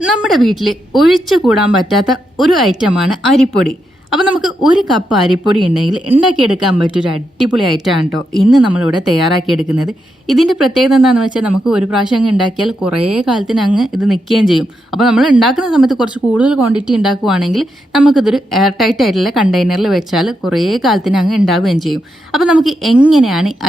നമ്മുടെ വീട്ടിൽ ഒഴിച്ചു കൂടാൻ പറ്റാത്ത ഒരു ഐറ്റമാണ് അരിപ്പൊടി. അപ്പോൾ നമുക്ക് ഒരു കപ്പ് അരിപ്പൊടി ഉണ്ടെങ്കിൽ ഉണ്ടാക്കിയെടുക്കാൻ പറ്റിയൊരു അടിപൊളി ഐറ്റമാണ് കേട്ടോ ഇന്ന് നമ്മളിവിടെ തയ്യാറാക്കിയെടുക്കുന്നത് ഇതിന്റെ പ്രത്യേകത എന്താണെന്ന് വെച്ചാൽ നമുക്ക് ഒരു പ്രാവശ്യം അങ്ങ് ഉണ്ടാക്കിയാൽ കുറേ കാലത്തിന് അങ്ങ് ഇത് നിൽക്കുകയും ചെയ്യും. അപ്പോൾ നമ്മൾ ഉണ്ടാക്കുന്ന സമയത്ത് കുറച്ച് കൂടുതൽ ക്വാണ്ടിറ്റി ഉണ്ടാക്കുവാണെങ്കിൽ നമുക്കിതൊരു എയർ ടൈറ്റ് ആയിട്ടുള്ള കണ്ടെയ്നറിൽ വെച്ചാൽ കുറേ കാലത്തിന് അങ്ങ് ഉണ്ടാവുകയും ചെയ്യും. അപ്പോൾ നമുക്ക് എങ്ങനെയാണ്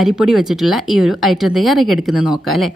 അരിപ്പൊടി വെച്ചിട്ടുള്ള ഈ ഒരു ഐറ്റം തയ്യാറാക്കിയെടുക്കുന്നത് നോക്കാം അല്ലേ?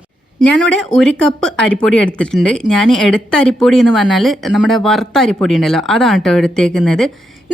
ഞാനിവിടെ ഒരു കപ്പ് അരിപ്പൊടി എടുത്തിട്ടുണ്ട്. ഞാൻ എടുത്ത അരിപ്പൊടി എന്ന് പറഞ്ഞാൽ നമ്മുടെ വറുത്ത അരിപ്പൊടി ഉണ്ടല്ലോ അതാണ് കേട്ടോ എടുത്തേക്കുന്നത്.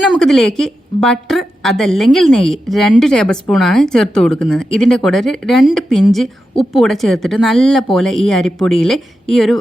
നമുക്കിതിലേക്ക് ബട്ടർ അതല്ലെങ്കിൽ നെയ്യ് രണ്ട് ടേബിൾ സ്പൂണാണ് ചേർത്ത് കൊടുക്കുന്നത്. ഇതിന്റെ കൂടെ ഒരു രണ്ട് പിഞ്ച് ഉപ്പ് കൂടെ ചേർത്തിട്ട് നല്ല പോലെ ഈ അരിപ്പൊടിയിൽ ഈ ഒരു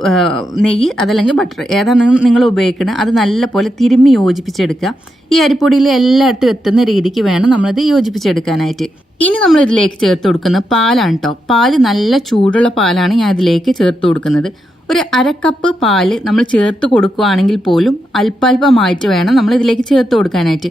നെയ്യ് അതല്ലെങ്കിൽ ബട്ടർ ഏതാണ് നിങ്ങൾ ഉപയോഗിക്കുന്നത് അത് നല്ല പോലെ തിരുമ്മി യോജിപ്പിച്ചെടുക്കുക. ഈ അരിപ്പൊടിയിൽ എല്ലായിടത്തും എത്തുന്ന രീതിക്ക് വേണം നമ്മളിത് യോജിപ്പിച്ചെടുക്കാനായിട്ട്. ഇനി നമ്മൾ ഇതിലേക്ക് ചേർത്ത് കൊടുക്കുന്നത് പാലാണ് കേട്ടോ പാൽ നല്ല ചൂടുള്ള പാലാണ് ഞാൻ ഇതിലേക്ക് ചേർത്ത് കൊടുക്കുന്നത്. ഒരു അരക്കപ്പ് പാൽ നമ്മൾ ചേർത്ത് കൊടുക്കുകയാണെങ്കിൽ പോലും അല്പാൽപമായിട്ട് വേണം നമ്മൾ ഇതിലേക്ക് ചേർത്ത് കൊടുക്കാനായിട്ട്.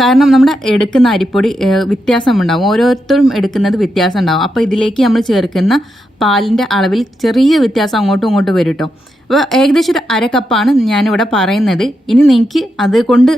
കാരണം നമ്മുടെ എടുക്കുന്ന അരിപ്പൊടി വ്യത്യാസമുണ്ടാകും ഓരോരുത്തരും എടുക്കുന്നത് വ്യത്യാസം ഉണ്ടാവും അപ്പോൾ ഇതിലേക്ക് നമ്മൾ ചേർക്കുന്ന പാലിന്റെ അളവിൽ ചെറിയ വ്യത്യാസം അങ്ങോട്ടും ഇങ്ങോട്ടും വരും കേട്ടോ അപ്പോൾ ഏകദേശം ഒരു അര കപ്പാണ് ഞാനിവിടെ പറയുന്നത്. ഇനി നിങ്ങൾക്ക് അത് കൊണ്ട്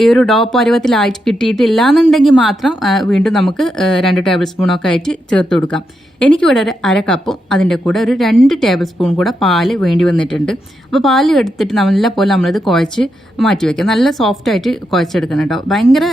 ഈ ഒരു ഡോ പരുവത്തിലായിട്ട് കിട്ടിയിട്ടില്ല എന്നുണ്ടെങ്കിൽ മാത്രം വീണ്ടും നമുക്ക് രണ്ട് ടേബിൾ സ്പൂണൊക്കെ ആയിട്ട് ചേർത്ത് കൊടുക്കാം. എനിക്കിവിടെ ഒരു അര കപ്പും അതിന്റെ കൂടെ ഒരു രണ്ട് ടേബിൾ സ്പൂൺ കൂടെ പാൽ വേണ്ടി വന്നിട്ടുണ്ട്. അപ്പോൾ പാൽ എടുത്തിട്ട് നല്ല പോലെ നമ്മളിത് കുഴച്ച് മാറ്റി വയ്ക്കാം നല്ല സോഫ്റ്റായിട്ട് കുഴച്ചെടുക്കണം കേട്ടോ ഭയങ്കര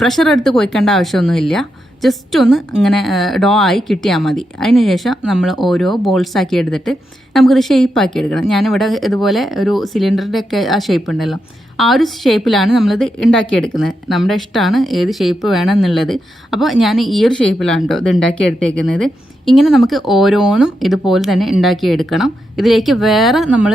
പ്രഷർ എടുത്ത് കുഴക്കേണ്ട ആവശ്യമൊന്നുമില്ല. ജസ്റ്റ് ഒന്ന് ഇങ്ങനെ ഡോ ആയി കിട്ടിയാൽ മതി. അതിനുശേഷം നമ്മൾ ഓരോ ബോൾസ് ആക്കി എടുത്തിട്ട് നമുക്കത് ഷേപ്പ് ആക്കി എടുക്കണം. ഞാനിവിടെ ഇതുപോലെ ഒരു സിലിണ്ടറിന്റെ ഒക്കെ ആ ഷേപ്പ് ഉണ്ടല്ലോ. ആ ഒരു ഷേപ്പിലാണ് നമ്മളിത് ഉണ്ടാക്കിയെടുക്കുന്നത്. നമ്മുടെ ഇഷ്ടമാണ് ഏത് ഷേപ്പ് വേണം എന്നുള്ളത് അപ്പോൾ ഞാൻ ഈ ഒരു ഷേപ്പിലാണ് കേട്ടോ ഇത് ഉണ്ടാക്കിയെടുത്തേക്കുന്നത്. ഇങ്ങനെ നമുക്ക് ഓരോന്നും ഇതുപോലെ തന്നെ ഉണ്ടാക്കിയെടുക്കണം. ഇതിലേക്ക് വേറെ നമ്മൾ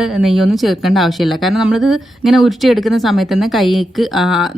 നെയ്യൊന്നും ചേർക്കേണ്ട ആവശ്യമില്ല. കാരണം നമ്മളിത് ഇങ്ങനെ ഉരുട്ടിയെടുക്കുന്ന സമയത്ത് തന്നെ കൈക്ക്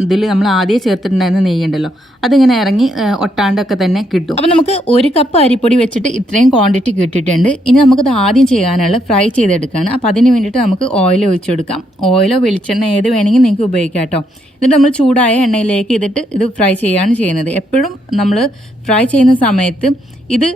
ഇതിൽ നമ്മൾ ആദ്യം ചേർത്തിട്ടുണ്ടായിരുന്ന നെയ്യുണ്ടല്ലോ. അതിങ്ങനെ ഇറങ്ങി ഒട്ടാണ്ടൊക്കെ തന്നെ കിട്ടും. അപ്പോൾ നമുക്ക് ഒരു കപ്പ് അരിപ്പൊടി വെച്ചിട്ട് ഇത്രയും ക്വാണ്ടിറ്റി കിട്ടിയിട്ടുണ്ട്. ഇനി നമുക്കത് ആദ്യം ചെയ്യാനുള്ള ഫ്രൈ ചെയ്തെടുക്കുകയാണ് അപ്പോൾ അതിന് വേണ്ടിയിട്ട് നമുക്ക് ഓയിൽ ഒഴിച്ചെടുക്കാം. ഓയിലോ വെളിച്ചെണ്ണ ഏത് വേണമെങ്കിൽ നിങ്ങൾക്ക് ഉപയോഗിക്കാം കേട്ടോ. എന്നിട്ട് നമ്മൾ ചൂടായ എണ്ണയിലേക്ക് ഇതിട്ട് ഇത് ഫ്രൈ ചെയ്യാണ് ചെയ്യുന്നത്. എപ്പോഴും നമ്മൾ ഫ്രൈ ചെയ്യുന്ന സമയത്ത് ഇത്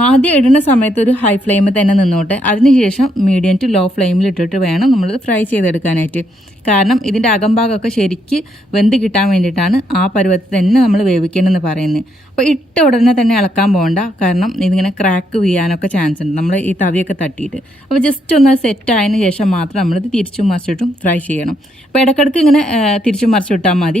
ആദ്യം ഇടുന്ന സമയത്ത് ഒരു ഹൈ ഫ്ലെയിമിൽ തന്നെ നിന്നോട്ടെ. അതിനുശേഷം മീഡിയം ടു ലോ ഫ്ലെയിമിൽ ഇട്ടിട്ട് വേണം നമ്മൾ ഫ്രൈ ചെയ്തെടുക്കാനായിട്ട്. കാരണം ഇതിന്റെ അകംഭാഗമൊക്കെ ശരിക്ക് വെന്ത് കിട്ടാൻ വേണ്ടിയിട്ടാണ് ആ പരുവത്തിൽ തന്നെ നമ്മൾ വേവിക്കണമെന്ന് പറയുന്നത്. അപ്പോൾ ഇട്ട ഉടനെ തന്നെ ഇളക്കാൻ പോകണ്ട. കാരണം ഇതിങ്ങനെ ക്രാക്ക് വീഴാനൊക്കെ ചാൻസ് ഉണ്ട്. നമ്മൾ ഈ തവിയൊക്കെ തട്ടിയിട്ട്. അപ്പോൾ ജസ്റ്റ് ഒന്ന് സെറ്റ് ആയതിനു ശേഷം മാത്രം നമ്മളിത് തിരിച്ചും മറിച്ചിട്ടും ഫ്രൈ ചെയ്യണം. അപ്പോൾ ഇടയ്ക്കിടയ്ക്ക് ഇങ്ങനെ തിരിച്ചു മറിച്ചു വിട്ടാൽ മതി.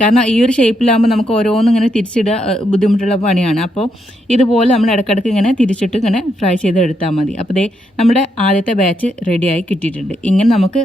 കാരണം ഈ ഒരു ഷേപ്പിലാകുമ്പോൾ നമുക്ക് ഓരോന്നും ഇങ്ങനെ തിരിച്ചിടുക ബുദ്ധിമുട്ടുള്ള പണിയാണ്. അപ്പോൾ ഇതുപോലെ നമ്മൾ ഇടക്കിടക്ക് ഇങ്ങനെ തിരിച്ചിട്ട് ഇങ്ങനെ ഫ്രൈ ചെയ്ത് എടുത്താൽ മതി. അപ്പോൾ ദേ നമ്മുടെ ആദ്യത്തെ ബാച്ച് റെഡിയായി കിട്ടിയിട്ടുണ്ട്. ഇങ്ങനെ നമുക്ക്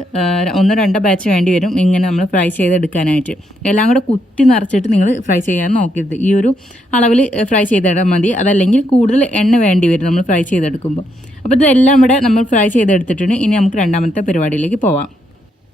ഒന്നോ രണ്ടോ ബാച്ച് വേണ്ടി വരും ഇങ്ങനെ നമ്മൾ ഫ്രൈ ചെയ്തെടുക്കാനായിട്ട്. എല്ലാം കൂടെ കുത്തി നിറച്ചിട്ട് നിങ്ങൾ ഫ്രൈ ചെയ്യാൻ നോക്കരുത്. ഈ ഒരു അളവിൽ ഫ്രൈ ചെയ്തിടാൻ മതി. അതല്ലെങ്കിൽ കൂടുതൽ എണ്ണ വേണ്ടി വരും നമ്മൾ ഫ്രൈ ചെയ്തെടുക്കുമ്പോൾ അപ്പോൾ ഇതെല്ലാം ഇവിടെ നമ്മൾ ഫ്രൈ ചെയ്തെടുത്തിട്ടുണ്ട്. ഇനി നമുക്ക് രണ്ടാമത്തെ പരിപാടിയിലേക്ക് പോവാം.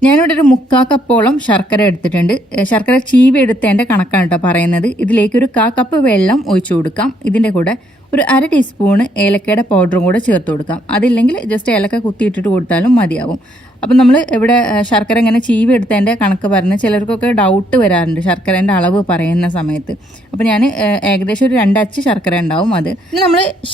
ഞാനിവിടെ ഒരു മുക്കാ കപ്പോളം ശർക്കര എടുത്തിട്ടുണ്ട്. ശർക്കര ചീവി എടുത്തതിന്റെ കണക്കാണ് കേട്ടോ പറയുന്നത്. ഇതിലേക്ക് ഒരു കാ കപ്പ് വെള്ളം ഒഴിച്ചു കൊടുക്കാം. ഇതിന്റെ കൂടെ ഒരു അര ടീസ്പൂണ് ഏലക്കയുടെ പൗഡറും കൂടെ ചേർത്ത് കൊടുക്കാം. അതില്ലെങ്കിൽ ജസ്റ്റ് ഏലക്ക കുത്തിയിട്ടിട്ട് കൊടുത്താലും മതിയാവും. അപ്പം നമ്മൾ ഇവിടെ ശർക്കര ഇങ്ങനെ ചീവി എടുത്തതിന്റെ കണക്ക് പറഞ്ഞ് ചിലർക്കൊക്കെ ഡൗട്ട് വരാറുണ്ട്. ശർക്കരേന്റെ അളവ് പറയുന്ന സമയത്ത്. അപ്പം ഞാൻ ഏകദേശം ഒരു രണ്ടച്ച് ശർക്കര ഉണ്ടാവും അത്. ഇനി നമ്മൾ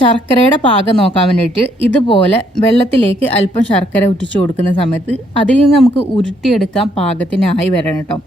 ശർക്കരയുടെ പാകം നോക്കാൻ വേണ്ടിയിട്ട് ഇതുപോലെ വെള്ളത്തിലേക്ക് അല്പം ശർക്കര ഉറ്റിച്ച് കൊടുക്കുന്ന സമയത്ത് അതിൽ നിന്ന് നമുക്ക് ഉരുട്ടിയെടുക്കാൻ പാകത്തിനായി വരണം കേട്ടോ.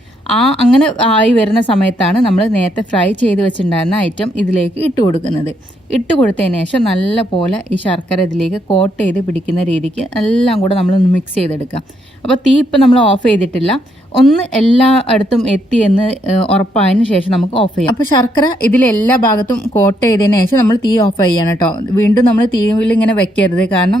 ആ അങ്ങനെ ആയി വരുന്ന സമയത്താണ് നമ്മൾ നേരത്തെ ഫ്രൈ ചെയ്ത് വെച്ചിട്ടുണ്ടായിരുന്ന ഐറ്റം ഇതിലേക്ക് ഇട്ട് കൊടുക്കുന്നത്. ഇട്ട് കൊടുത്തതിന് ശേഷം നല്ല പോലെ ഈ ശർക്കര ഇതിലേക്ക് കോട്ട് ചെയ്ത് പിടിക്കുന്ന രീതിക്ക് എല്ലാം കൂടെ നമ്മളൊന്ന് മിക്സ് ചെയ്തെടുക്കാം അപ്പോൾ തീ ഇപ്പം നമ്മൾ ഓഫ് ചെയ്തിട്ടില്ല. ഒന്ന് എല്ലായിടത്തും എത്തി എത്തിയെന്ന് ഉറപ്പായതിനു ശേഷം നമുക്ക് ഓഫ് ചെയ്യാം. അപ്പോൾ ശർക്കര ഇതിൽ എല്ലാ ഭാഗത്തും കോട്ട് ചെയ്തതിന് ശേഷം നമ്മൾ തീ ഓഫ് ചെയ്യണം കേട്ടോ വീണ്ടും നമ്മൾ തീയിൽ ഇങ്ങനെ വെക്കരുത്. കാരണം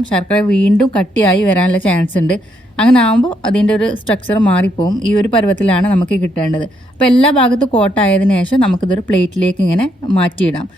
ശർക്കര വീണ്ടും കട്ടിയായി വരാനുള്ള ചാൻസ് ഉണ്ട്. അങ്ങനെ ആകുമ്പോൾ അതിന്റെ ഒരു സ്ട്രക്ചർ മാറിപ്പോവും. ഈ ഒരു പരുവത്തിലാണ് നമുക്ക് കിട്ടേണ്ടത്. അപ്പോൾ എല്ലാ ഭാഗത്തും കോട്ടായതിനു ശേഷം നമുക്കിതൊരു പ്ലേറ്റിലേക്ക് ഇങ്ങനെ മാറ്റിയിടാം.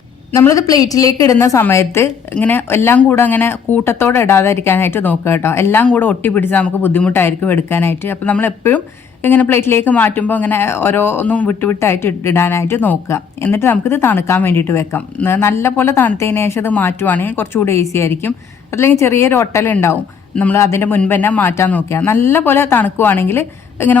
നമ്മളിത് പ്ലേറ്റിലേക്ക് ഇടുന്ന സമയത്ത് ഇങ്ങനെ എല്ലാം കൂടെ അങ്ങനെ കൂട്ടത്തോടെ ഇടാതിരിക്കാനായിട്ട് നോക്കുക കേട്ടോ. എല്ലാം കൂടെ ഒട്ടി പിടിച്ച് നമുക്ക് ബുദ്ധിമുട്ടായിരിക്കും എടുക്കാനായിട്ട്. അപ്പോൾ നമ്മൾ എപ്പോഴും ഇങ്ങനെ പ്ലേറ്റിലേക്ക് മാറ്റുമ്പോൾ ഇങ്ങനെ ഓരോന്നും വിട്ടുവിട്ടായിട്ട് ഇടാനായിട്ട് നോക്കുക. എന്നിട്ട് നമുക്കിത് തണുക്കാൻ വേണ്ടിയിട്ട് വെക്കാം. നല്ല പോലെ തണുത്തതിന് ശേഷം അത് മാറ്റുവാണെങ്കിൽ കുറച്ചുകൂടി ഈസി ആയിരിക്കും. അല്ലെങ്കിൽ ചെറിയൊരു ഒട്ടലുണ്ടാവും. നമ്മൾ അതിന്റെ മുൻപ് തന്നെ മാറ്റാൻ നോക്കുക നല്ല പോലെ തണുക്കുവാണെങ്കിൽ ഇങ്ങനെ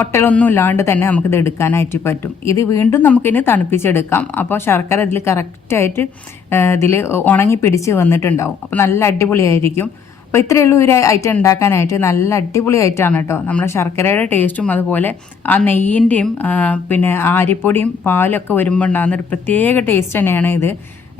ഒട്ടലൊന്നും ഇല്ലാണ്ട് തന്നെ നമുക്കിത് എടുക്കാനായിട്ട് പറ്റും. ഇത് വീണ്ടും നമുക്കിനി തണുപ്പിച്ചെടുക്കാം. അപ്പോൾ ശർക്കര ഇതിൽ കറക്റ്റായിട്ട് ഇതിൽ ഉണങ്ങി പിടിച്ച് വന്നിട്ടുണ്ടാവും. അപ്പോൾ നല്ല അടിപൊളിയായിരിക്കും. അപ്പോൾ ഇത്രയേ ഉള്ളൂ ഒരു ഐറ്റം ഉണ്ടാക്കാനായിട്ട്. നല്ല അടിപൊളി ഐറ്റമാണ് കേട്ടോ. നമ്മുടെ ശർക്കരയുടെ ടേസ്റ്റും അതുപോലെ ആ നെയ്യിന്റെയും പിന്നെ ആരിപ്പൊടിയും പാലൊക്കെ വരുമ്പോൾ ഉണ്ടാകുന്ന ഒരു പ്രത്യേക ടേസ്റ്റ് തന്നെയാണ് ഇത്.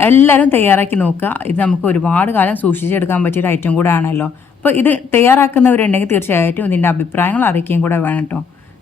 എല്ലാവരും തയ്യാറാക്കി നോക്കുക. ഇത് നമുക്ക് ഒരുപാട് കാലം സൂക്ഷിച്ചെടുക്കാൻ പറ്റിയൊരു ഐറ്റം കൂടെ ആണല്ലോ. അപ്പോൾ ഇത് തയ്യാറാക്കുന്നവരുണ്ടെങ്കിൽ തീർച്ചയായിട്ടും ഇതിന്റെ അഭിപ്രായങ്ങൾ അറിയിക്കുകയും കൂടെ വേണം കേട്ടോ.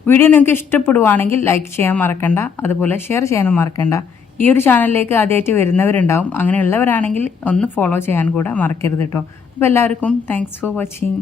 വീഡിയോ നിങ്ങൾക്ക് ഇഷ്ടപ്പെടുവാണെങ്കിൽ ലൈക്ക് ചെയ്യാൻ മറക്കണ്ട. അതുപോലെ ഷെയർ ചെയ്യാനും മറക്കണ്ട. ഈ ഒരു ചാനലിലേക്ക് ആദ്യമായിട്ട് വരുന്നവരുണ്ടാവും. അങ്ങനെയുള്ളവരാണെങ്കിൽ ഒന്ന് ഫോളോ ചെയ്യാൻ കൂടെ മറക്കരുത് കേട്ടോ. അപ്പോൾ എല്ലാവർക്കും താങ്ക്സ് ഫോർ വാച്ചിങ്